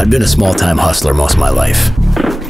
I'd been a small time hustler most of my life.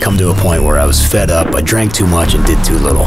Come to a point where I was fed up, I drank too much and did too little.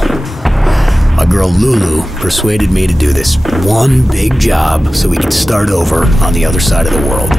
My girl Lulu persuaded me to do this one big job so we could start over on the other side of the world.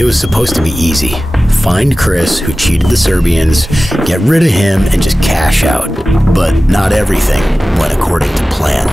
It was supposed to be easy. Find Chris, who cheated the Serbians, get rid of him, and just cash out. But not everything went according to plan.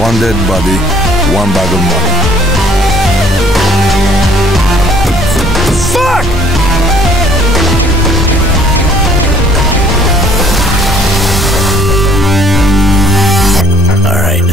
One dead body, one bag of money. Fuck! All right,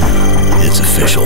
it's official.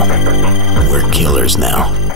We're killers now.